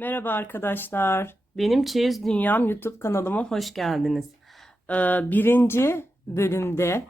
Merhaba arkadaşlar. Benim Çeyiz Dünyam YouTube kanalıma hoş geldiniz. Ee, birinci bölümde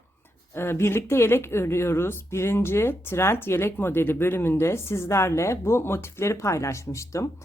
e, birlikte yelek örüyoruz. Birinci trend yelek modeli bölümünde sizlerle bu motifleri paylaşmıştım.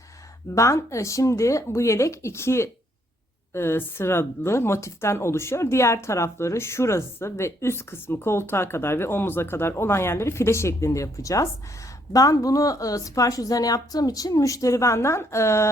Ben e, şimdi bu yelek iki e, sıralı motiften oluşuyor. Diğer tarafları şurası ve üst kısmı koltuğa kadar ve omuza kadar olan yerleri file şeklinde yapacağız. Ben bunu e, sipariş üzerine yaptığım için müşteri benden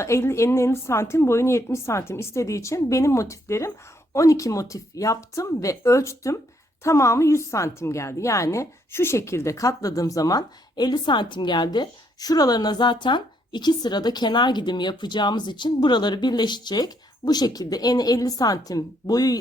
e, 50, 50 santim boyunu 70 santim istediği için benim motiflerim 12 motif yaptım ve ölçtüm. Tamamı 100 santim geldi. Yani şu şekilde katladığım zaman 50 santim geldi. Şuralarına zaten iki sırada kenar gidimi yapacağımız için buraları birleşecek. Bu şekilde eni 50 santim boyu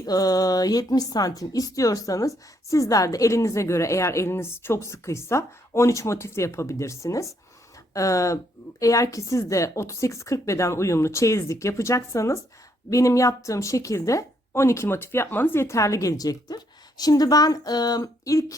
e, 70 santim istiyorsanız sizler de elinize göre eğer eliniz çok sıkıysa 13 motif de yapabilirsiniz. E, eğer ki siz de 38-40 beden uyumlu çeyizlik yapacaksanız benim yaptığım şekilde 12 motif yapmanız yeterli gelecektir. Şimdi ben e, ilk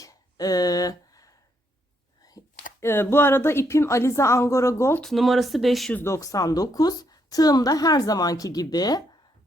e, bu arada ipim Alize Angora Gold numarası 599. Tığımda her zamanki gibi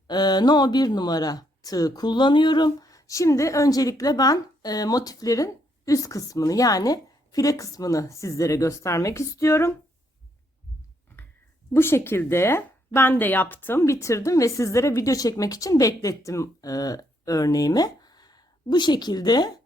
e, no 1 numara tığ kullanıyorum. Şimdi öncelikle ben e, motiflerin üst kısmını yani file kısmını sizlere göstermek istiyorum. Bu şekilde ben de yaptım, bitirdim ve sizlere video çekmek için beklettim e, örneğimi. Bu şekilde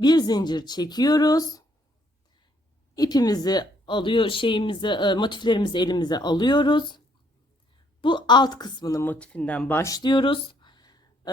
bir zincir çekiyoruz. İpimizi alıyor, şeyimizi, e, motiflerimizi elimize alıyoruz. Bu alt kısmının motifinden başlıyoruz. Ee,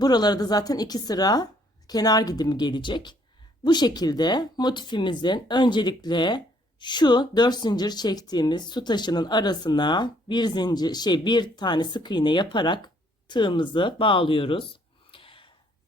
buralara da zaten iki sıra kenar gidimi gelecek. Bu şekilde motifimizin öncelikle şu 4 zincir çektiğimiz su taşının arasına bir zincir şey bir tane sık iğne yaparak tığımızı bağlıyoruz.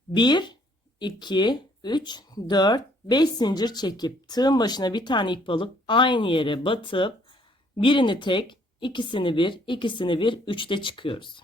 1 2 3 4 5 zincir çekip tığın başına bir tane ip alıp aynı yere batıp birini tek ikisini bir ikisini bir üçte çıkıyoruz.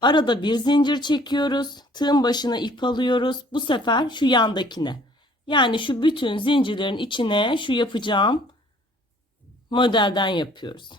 Arada bir zincir çekiyoruz. Tığın başına ip alıyoruz. Bu sefer şu yandakine. Yani şu bütün zincirlerin içine şu yapacağım modelden yapıyoruz.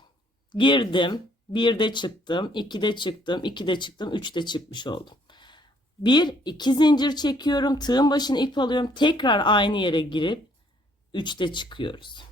Girdim. Bir de çıktım. iki de çıktım. iki de çıktım. Üç de çıkmış oldum. Bir, iki zincir çekiyorum. Tığın başına ip alıyorum. Tekrar aynı yere girip üçte çıkıyoruz.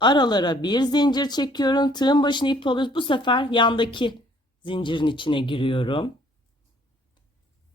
Aralara bir zincir çekiyorum. Tığın başına ip alıyoruz. Bu sefer yandaki zincirin içine giriyorum.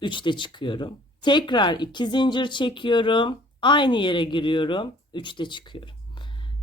Üçte çıkıyorum. Tekrar iki zincir çekiyorum. Aynı yere giriyorum. Üçte çıkıyorum.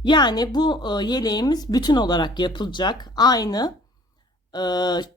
Yani bu e, yeleğimiz bütün olarak yapılacak. Aynı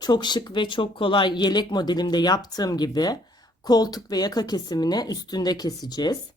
çok şık ve çok kolay yelek modelimde yaptığım gibi koltuk ve yaka kesimini üstünde keseceğiz.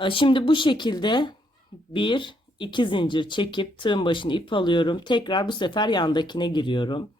E, şimdi bu şekilde bir 2 zincir çekip tığın başını ip alıyorum. Tekrar bu sefer yandakine giriyorum.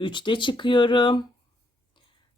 3'te çıkıyorum.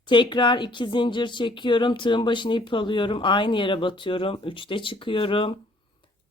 Tekrar 2 zincir çekiyorum. Tığın başını ip alıyorum. Aynı yere batıyorum. 3'te çıkıyorum.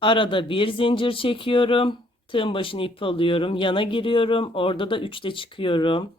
Arada bir zincir çekiyorum. Tığın başını ip alıyorum. Yana giriyorum. Orada da 3'te çıkıyorum.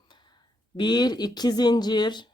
1 2 zincir.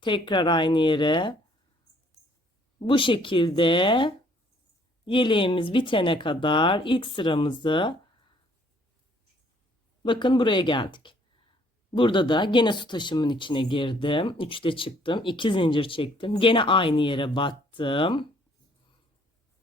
Tekrar aynı yere. Bu şekilde yeleğimiz bitene kadar ilk sıramızı bakın buraya geldik. Burada da gene su taşımın içine girdim. 3'te çıktım. 2 zincir çektim. Gene aynı yere battım.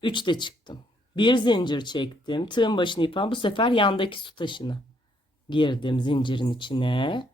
3'te çıktım. Bir zincir çektim. Tığın başını ipan bu sefer yandaki su taşını girdim zincirin içine.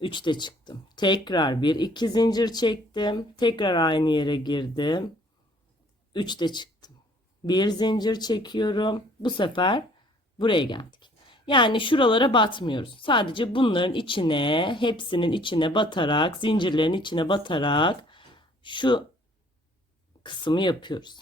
3'te çıktım. Tekrar bir iki zincir çektim. Tekrar aynı yere girdim. 3'te çıktım bir zincir çekiyorum. Bu sefer buraya geldik. Yani şuralara batmıyoruz. Sadece bunların içine, hepsinin içine batarak, zincirlerin içine batarak şu kısmı yapıyoruz.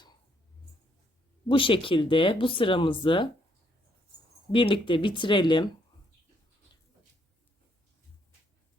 Bu şekilde bu sıramızı birlikte bitirelim.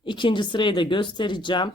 İkinci sırayı da göstereceğim.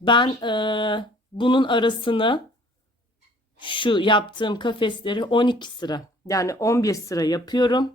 Ben e, bunun arasını şu yaptığım kafesleri 12 sıra yani 11 sıra yapıyorum.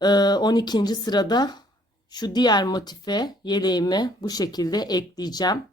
Ee, 12. sırada şu diğer motife yeleğimi bu şekilde ekleyeceğim.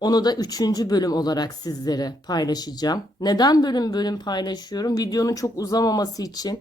Onu da 3. bölüm olarak sizlere paylaşacağım. Neden bölüm bölüm paylaşıyorum? Videonun çok uzamaması için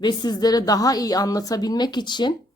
ve sizlere daha iyi anlatabilmek için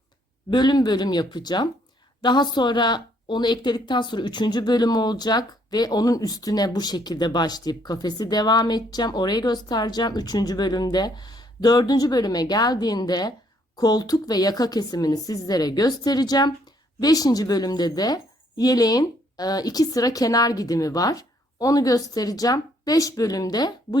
bölüm bölüm yapacağım. Daha sonra onu ekledikten sonra üçüncü bölüm olacak ve onun üstüne bu şekilde başlayıp kafesi devam edeceğim. Orayı göstereceğim üçüncü bölümde. Dördüncü bölüme geldiğinde koltuk ve yaka kesimini sizlere göstereceğim. Beşinci bölümde de yeleğin e, iki sıra kenar gidimi var. Onu göstereceğim. Beş bölümde bu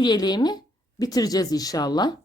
yeleğimi bitireceğiz inşallah.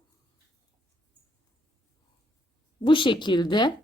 Bu şekilde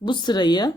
bu sırayı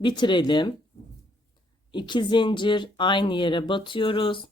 bitirelim. İki zincir aynı yere batıyoruz.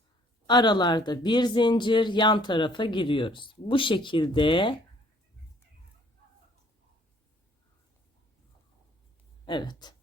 Aralarda bir zincir yan tarafa giriyoruz. Bu şekilde Evet.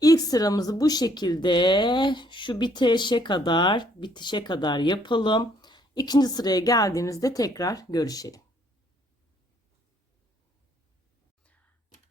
İlk sıramızı bu şekilde şu bitişe kadar bitişe kadar yapalım. İkinci sıraya geldiğimizde tekrar görüşelim.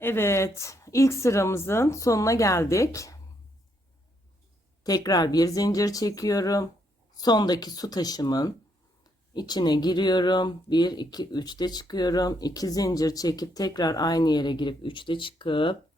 Evet, ilk sıramızın sonuna geldik. Tekrar bir zincir çekiyorum. Sondaki su taşımın içine giriyorum. 1 2 3'te çıkıyorum. 2 zincir çekip tekrar aynı yere girip 3'te çıkıp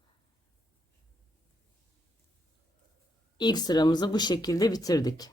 ilk sıramızı bu şekilde bitirdik.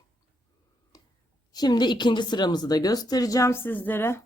Şimdi ikinci sıramızı da göstereceğim sizlere.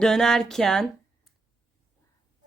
Dönerken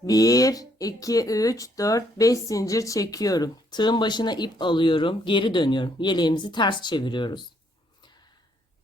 1, 2, 3, 4, 5 zincir çekiyorum. Tığın başına ip alıyorum. Geri dönüyorum. Yeleğimizi ters çeviriyoruz.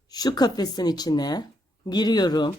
Şu kafesin içine giriyorum.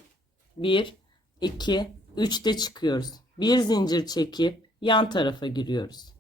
1, 2, 3'te çıkıyoruz. Bir zincir çekip yan tarafa giriyoruz.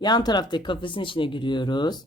Yan taraftaki kafesin içine giriyoruz.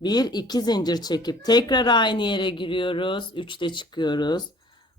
1 2 zincir çekip tekrar aynı yere giriyoruz. 3'te çıkıyoruz.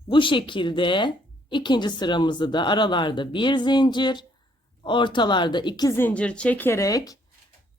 Bu şekilde ikinci sıramızı da aralarda bir zincir, ortalarda iki zincir çekerek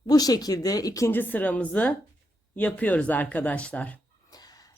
bu şekilde ikinci sıramızı yapıyoruz arkadaşlar.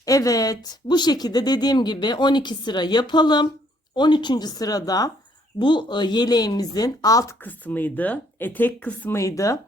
Evet, bu şekilde dediğim gibi 12 sıra yapalım. 13. sırada bu e, yeleğimizin alt kısmıydı, etek kısmıydı.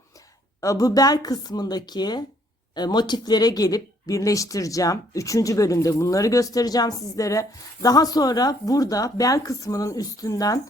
E, Bu bel kısmındaki e, motiflere gelip birleştireceğim. Üçüncü bölümde bunları göstereceğim sizlere. Daha sonra burada bel kısmının üstünden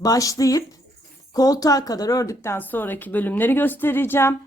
başlayıp koltuğa kadar ördükten sonraki bölümleri göstereceğim.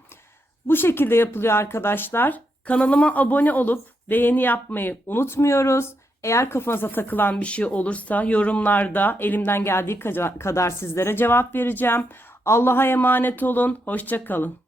Bu şekilde yapılıyor arkadaşlar. Kanalıma abone olup beğeni yapmayı unutmuyoruz. Eğer kafanıza takılan bir şey olursa yorumlarda elimden geldiği kadar sizlere cevap vereceğim. Allah'a emanet olun. Hoşça kalın.